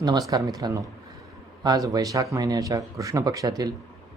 नमस्कार मित्रांनो. आज वैशाख महिन्याच्या कृष्ण पक्षातील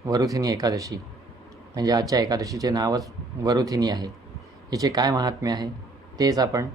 वरुथिनी एकादशी म्हणजे आजच्या एकादशीचे नावच वरुथिनी आहे. हिचे काय महात्म्य आहे तेच आपण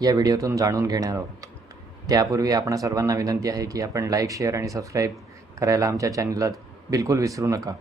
या व्हिडिओतून जाणून घेणार आहोत. त्यापूर्वी आपण सर्वांना विनंती आहे की आपण लाईक शेअर आणि सबस्क्राईब करायला आमच्या चॅनलला बिलकुल विसरू नका.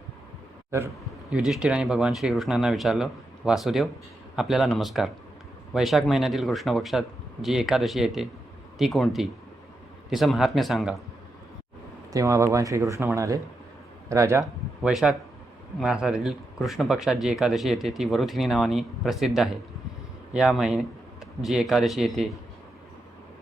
तर युधिष्ठिर आणि भगवान श्रीकृष्णांना विचारलं वासुदेव आपल्याला नमस्कार. वैशाख महिन्यातील कृष्ण पक्षात जी एकादशी येते ती कोणती? तिचं महात्म्य सांगा. तेव्हा भगवान श्रीकृष्ण म्हणाले राजा वैशाख मासातील कृष्ण पक्षात जी एकादशी येते ती वरुथिनी नावाने प्रसिद्ध आहे. या महिन्यात जी एकादशी येते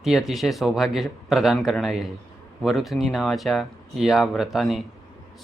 ती अतिशय सौभाग्य प्रदान करणारी आहे. वरुथिनी नावाच्या या व्रताने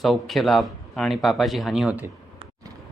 सौख्य लाभ आणि पापाची हानी होते.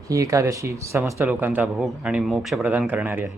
ही एकादशी समस्त लोकांचा भोग आणि मोक्ष प्रदान करणारी आहे.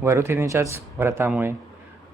वरुथिनीच्याच व्रतामुळे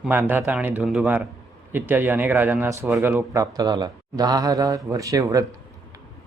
मांधाता आणि धुंदुमार इत्यादी अनेक राजांना स्वर्गलोक प्राप्त झाला. दहा हजार वर्षे व्रत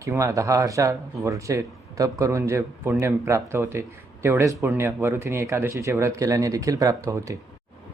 किंवा दहा हजार वर्षे तप करून जे पुण्य प्राप्त होते तेवढेच पुण्य वरुथिनी एकादशीचे व्रत केल्याने देखील प्राप्त होते.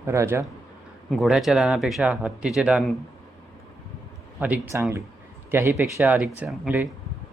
राजा घोड्याच्या दानापेक्षा हत्तीचे दान अधिक चांगले त्याहीपेक्षा अधिक चांगले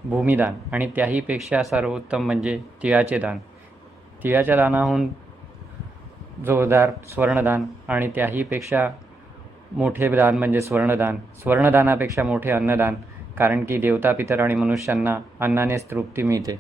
भूमिदान आणि त्याहीपेक्षा सर्वोत्तम म्हणजे तिळाचे दान. तिळाच्या दानाहून जोरदार स्वर्णदान आणि त्याहीपेक्षा मोठे दान म्हणजे स्वर्णदान. स्वर्णदानापेक्षा मोठे अन्नदान कारण की देवता पितर आणि मनुष्यांना अन्नानेच तृप्ती मिळते.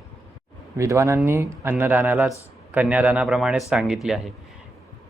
विद्वानांनी अन्नदानालाच कन्यादानाप्रमाणेच सांगितले आहे.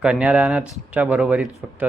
कन्यादानाच्या बरोबरीत फक्त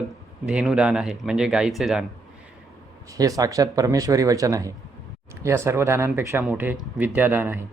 धेनुदान आहे म्हणजे गाईचे दान. हे साक्षात परमेश्वरी वचन आहे. या सर्व दानांपेक्षा मोठे विद्यादान आहे.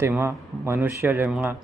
तेव्हा मनुष्य जेव्हा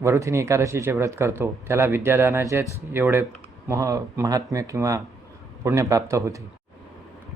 वरुथिनी एकादशीचे व्रत करतो. त्याला विद्यादानाचेच एवढे मह महात्म्य किंवा पुण्य प्राप्त होते.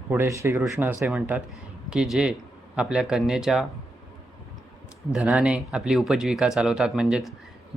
पुढे श्रीकृष्ण असे म्हणतात की जे आपल्या कन्येच्या धनाने आपली उपजीविका चालवतात म्हणजेच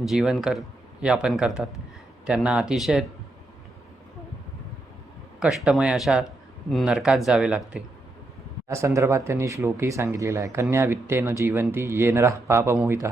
जीवन कर यापन करतात त्यांना अतिशय कष्टमय अशा नरकात जावे लागते. या संदर्भात त्यांनी श्लोकही सांगितलेला आहे. कन्या वित्तेन जीवंती येनरा पापमोहित.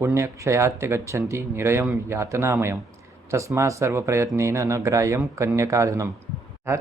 पुण्यक्षयात्य गच्छन्ति निरयं यातनामयं। तस्मात् सर्व प्रयत्नेन न ग्राह्यम कन्यकाधनं अर्थात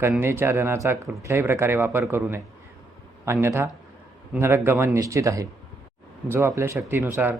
कन्येच्या धनाचा कुठल्याही प्रकारे वापर करू नये। अन्यथा नरकगमन निश्चित आहे। जो आपल्या शक्तीनुसार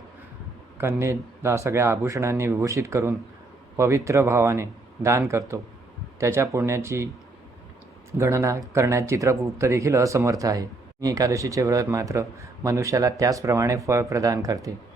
कन्येला सगळ्या आभूषणांनी विभूषित करून पवित्र भावाने दान करतो त्याच्या पुण्याची गणना करण्यात चित्रगुप्त देखील असमर्थ आहे. एकादशीचे व्रत मात्र मनुष्याला त्याचप्रमाणे फळ प्रदान करते.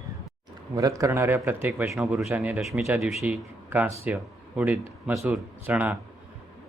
व्रत करणाऱ्या प्रत्येक वैष्णव पुरुषाने दशमीच्या दिवशी कांस्य उडीद मसूर चणा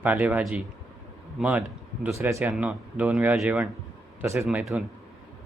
पालेभाजी मध दुसऱ्याचे अन्न दोन वेळा जेवण तसेच मैथून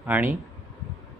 आणि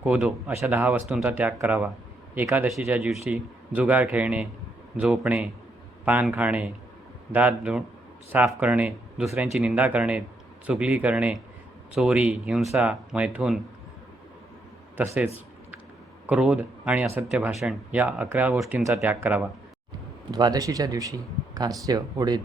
कोदो अशा दहा वस्तूंचा त्याग करावा. एकादशीच्या दिवशी जुगार खेळणे झोपणे पान खाणे दात धु साफ करणे दुसऱ्यांची निंदा करणे चुगली करणे चोरी हिंसा मैथून तसेच क्रोध आणि असत्य भाषण या अकरा गोष्टींचा त्याग करावा. द्वादशीच्या दिवशी कांस्य उडीद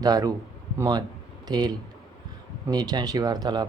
दारू मध तेल नीचांशी वार्तालाप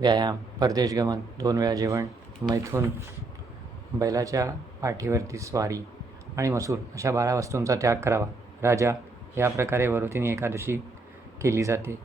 व्यायाम परदेशगमन दोन वेळा जेवण मैथून बैलाच्या पाठीवरती स्वारी आणि मसूर अशा बारा वस्तूंचा त्याग करावा. राजा या प्रकारे वरुतीने एकादशी केली जाते.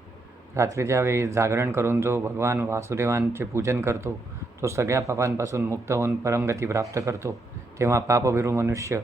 रात्रीच्या वेळी जागरण करून जो भगवान वासुदेवांचे पूजन करतो तो सगळ्या पापांपासून मुक्त होऊन परमगती प्राप्त करतो तेव्हा पापभिरू मनुष्य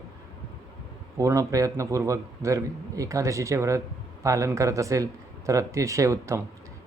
पूर्ण प्रयत्नपूर्वक जर एकादशीचे व्रत पालन करत असेल तर अतिशय उत्तम.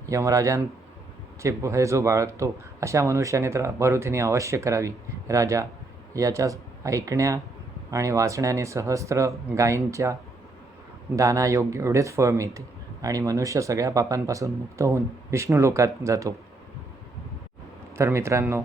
यमराजांचे भय जो बाळगतो अशा मनुष्याने तर भरुथिनी अवश्य करावी. राजा याच्या ऐकण्या आणि वाचण्याने सहस्त्र गायींच्या दाना योग्य एवढेच फळ मिळते आणि मनुष्य सगळ्या पापांपासून मुक्त होऊन विष्णू लोकात जातो. तर मित्रांनो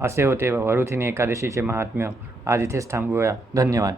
असे होते वरुथिनी एकादशीचे महात्म्य. आज इथेच थांबूया. धन्यवाद.